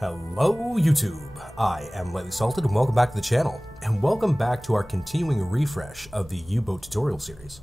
Hello YouTube, I am Lightly Salted and welcome back to the channel, and welcome back to our continuing refresh of the U-Boat tutorial series.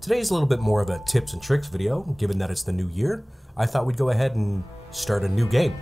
Today's a little bit more of a tips and tricks video, given that it's the new year, I thought we'd go ahead and start a new game.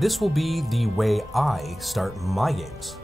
This will be the way I start my games.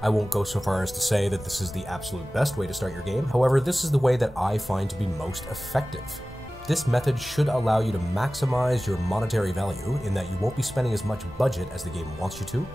I won't go so far as to say that this is the absolute best way to start your game, however this is the way that I find to be most effective. This method should allow you to maximize your monetary value in that you won't be spending as much budget as the game wants you to,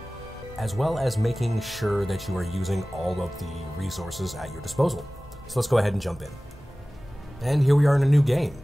as well as making sure that you are using all of the resources at your disposal. So let's go ahead and jump in. And here we are in a new game.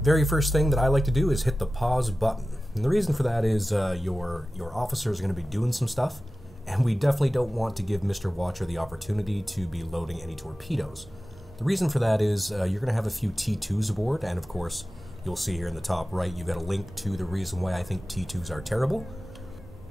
Very first thing that I like to do is hit the pause button. And the reason for that is uh, your, your officers are going to be doing some stuff, and we definitely don't want to give Mr. Watcher the opportunity to be loading any torpedoes. The reason for that is uh, you're going to have a few T2s aboard, and of course, you'll see here in the top right, you've got a link to the reason why I think T2s are terrible.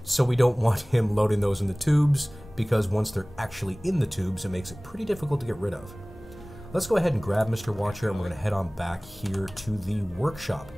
So we don't want him loading those in the tubes, because once they're actually in the tubes, it makes it pretty difficult to get rid of. Let's go ahead and grab Mr. Watcher, and we're going to head on back here to the workshop.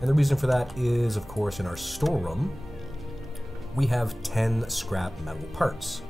And the reason for that is, of course, in our storeroom, we have 10 scrap metal parts.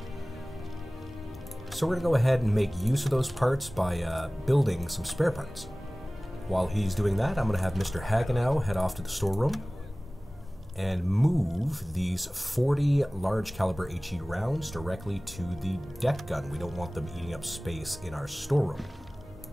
So we're going to go ahead and make use of those parts by uh, building some spare parts. While he's doing that, I'm going to have Mr. Hagenow head off to the storeroom and move these 40 large caliber HE rounds directly to the deck gun. We don't want them eating up space in our storeroom.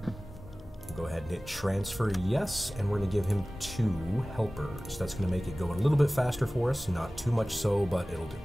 We'll go ahead and hit transfer yes, and we're going to give him two helpers. That's going to make it go a little bit faster for us, not too much so, but it'll do.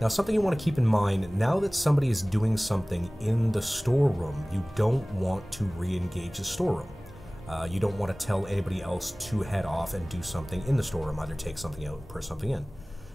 Now, something you want to keep in mind, now that somebody is doing something in the storeroom, you don't want to re-engage the storeroom. Uh, you don't want to tell anybody else to head off and do something in the storeroom, either take something out, or put something in.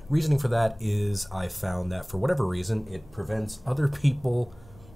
Reasoning for that is I found that for whatever reason, it prevents other people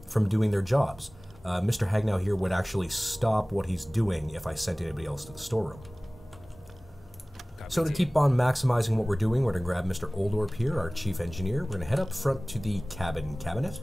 from doing their jobs. Uh, Mr. Hagnow here would actually stop what he's doing if I sent anybody else to the storeroom. So to keep on maximizing what we're doing, we're going to grab Mr. Oldorp here, our chief engineer. We're going to head up front to the cabin cabinet.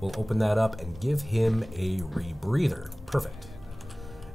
We'll open that up and give him a rebreather. Perfect.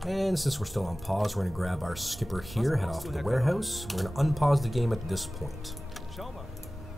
And since we're still on pause, we're going to grab our skipper here, head off to the warehouse. We're going to unpause the game at this point.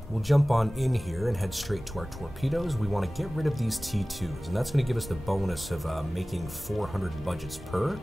We'll jump on in here and head straight to our torpedoes. We want to get rid of these T2s, and that's going to give us the bonus of uh, making 400 budgets per.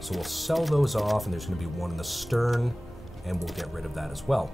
So we'll sell those off, and there's going to be one in the stern, and we'll get rid of that as well.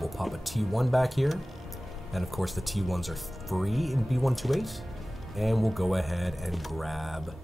We'll pop a T1 back here, and of course the T1s are free in B128, and we'll go ahead and grab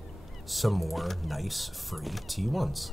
some more nice free T1s.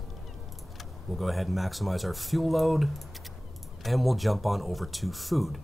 We'll go ahead and maximize our fuel load, and we'll jump on over to food.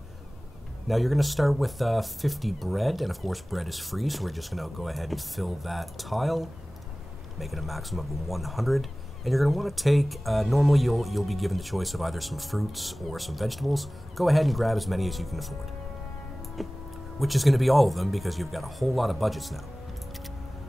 Now you're going to start with uh, 50 bread, and of course bread is free, so we're just going to go ahead and fill that tile, make it a maximum of 100 and you're going to want to take, uh, normally you'll, you'll be given the choice of either some fruits or some vegetables. Go ahead and grab as many as you can afford. Which is going to be all of them because you've got a whole lot of budgets now.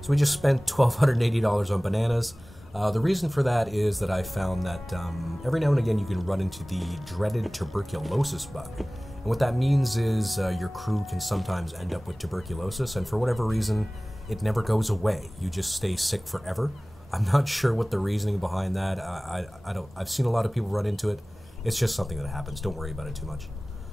So we just spent $1,280 on bananas. Uh, the reason for that is that I found that um, every now and again you can run into the dreaded tuberculosis bug. And what that means is uh, your crew can sometimes end up with tuberculosis, and for whatever reason, it never goes away. You just stay sick forever. I'm not sure what the reasoning behind that. I, I, I, don't. I've seen a lot of people run into it. It's just something that happens. Don't worry about it too much.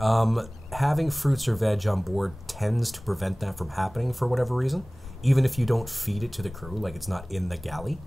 Um, having fruits or veg on board tends to prevent that from happening for whatever reason, even if you don't feed it to the crew, like it's not in the galley.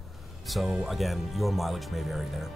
So again, your mileage may vary there.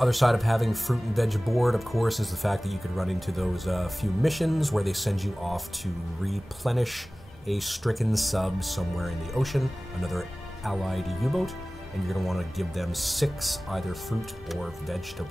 Other side of having fruit and veg aboard, of course, is the fact that you could run into those uh, few missions where they send you off to replenish a stricken sub somewhere in the ocean, another allied U-boat, and you're going to want to give them six either fruit or vegetable.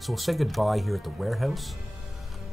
So we'll say goodbye here at the warehouse.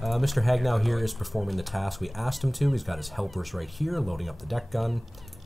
Uh, Mr. Hagnow here is performing the task we asked him to. He's got his helpers right here loading up the deck gun,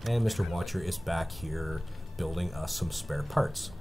and Mr. Watcher is back here building us some spare parts.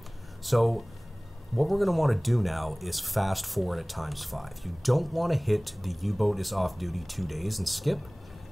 So what we're going to want to do now is fast forward at times 5. You don't want to hit the U-boat is off duty two days and skip,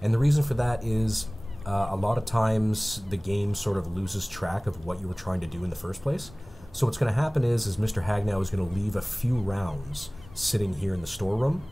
and the reason for that is uh, a lot of times the game sort of loses track of what you were trying to do in the first place. So what's going to happen is, is Mr. Hagnow is going to leave a few rounds sitting here in the storeroom,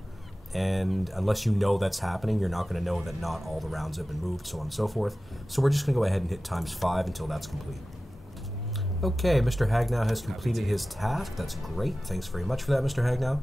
and unless you know that's happening, you're not going to know that not all the rounds have been moved, so on and so forth. So we're just going to go ahead and hit times 5 until that's complete. Okay, Mr. Hagnow has completed his task. That's great. Thanks very much for that, Mr. Hagnow.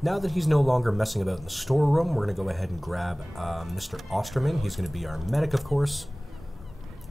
Now that he's no longer messing about in the storeroom, we're going to go ahead and grab uh, Mr. Osterman. He's going to be our medic, of course.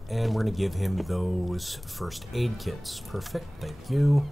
And we're going to give him those first aid kits. Perfect. Thank you.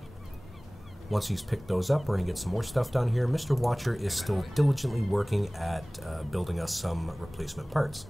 Once he's picked those up, we're going to get some more stuff done here. Mr. Watcher is still diligently working at uh, building us some replacement parts.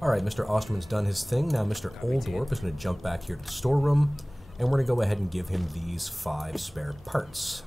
Alright, Mr. Osterman's done his thing. Now Mr. Oldorp is going to jump back here to the storeroom, and we're going to go ahead and give him these five spare parts.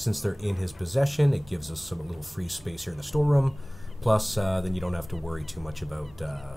Since they're in his possession, it gives us some little free space here in the storeroom. Plus, uh, then you don't have to worry too much about uh,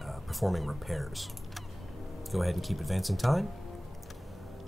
uh, performing repairs. Go ahead and keep advancing time.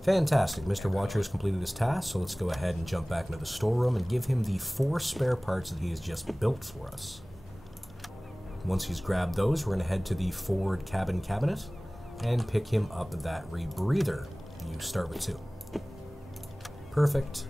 Fantastic. Mr. Watcher has completed his task, so let's go ahead and jump back into the storeroom and give him the four spare parts that he has just built for us. Once he's grabbed those, we're going to head to the forward cabin cabinet and pick him up that rebreather. You start with two. Perfect.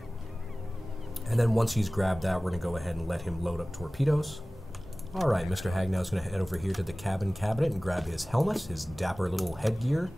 And then once he's grabbed that, we're going to go ahead and let him load up torpedoes. Alright, Mr. Hagnow is going to head over here to the cabin cabinet and grab his helmet, his dapper little headgear,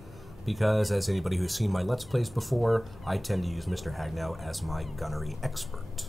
because as anybody who's seen my Let's Plays before, I tend to use Mr. Hagnow as my gunnery expert.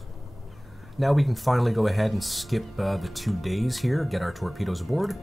Now we can finally go ahead and skip uh, the two days here, get our torpedoes aboard.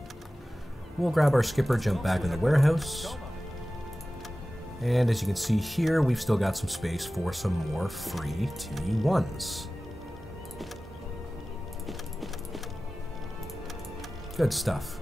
We'll grab our skipper, jump back in the warehouse. And as you can see here, we've still got some space for some more free T1s. Good stuff.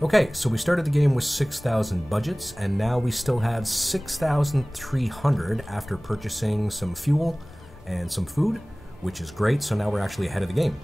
Okay, so we started the game with 6,000 budgets, and now we still have 6,300 after purchasing some fuel and some food, which is great, so now we're actually ahead of the game.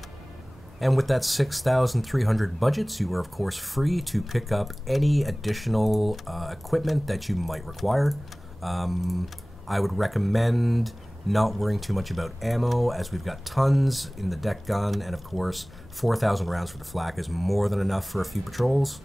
And with that 6,300 budgets, you are of course free to pick up any additional uh, equipment that you might require. Um, I would recommend not worrying too much about ammo, as we've got tons in the deck gun, and of course, 4,000 rounds for the flak is more than enough for a few patrols.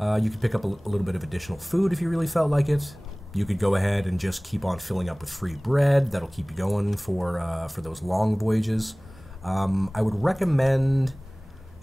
Uh, you could pick up a, a, little bit of additional food if you really felt like it. You could go ahead and just keep on filling up with free bread. That'll keep you going for uh, for those long voyages. Um, I would recommend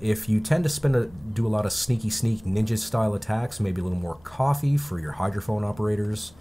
if you tend to spend a, do a lot of sneaky sneak ninja style attacks, maybe a little more coffee for your hydrophone operators.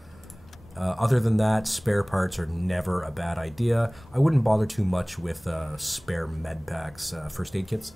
Uh, other than that, spare parts are never a bad idea. I wouldn't bother too much with uh, spare med packs, uh, first aid kits.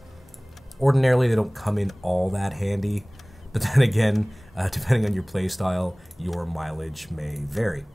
Ordinarily, they don't come in all that handy, but then again, uh, depending on your playstyle, your mileage may vary.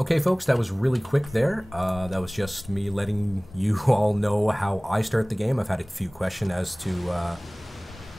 Okay, folks, that was really quick there. Uh, that was just me letting you all know how I start the game. I've had a few questions as to uh,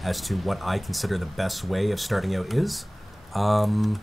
as to what I consider the best way of starting out is. Um,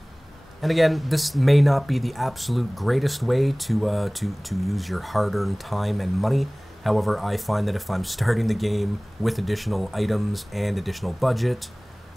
and again, this may not be the absolute greatest way to uh, to to use your hard-earned time and money. However, I find that if I'm starting the game with additional items and additional budget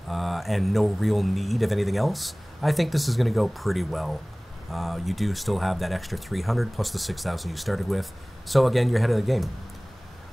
uh, and no real need of anything else, I think this is going to go pretty well. Uh, you do still have that extra 300 plus the 6,000 you started with. So again, you're ahead of the game.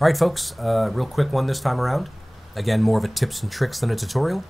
All right, folks, uh, real quick one this time around. Again, more of a tips and tricks than a tutorial.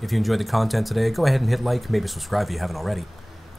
If you enjoyed the content today, go ahead and hit like, maybe subscribe if you haven't already.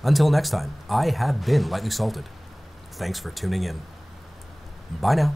Until next time, I have been Lightly Salted. Thanks for tuning in. Bye now.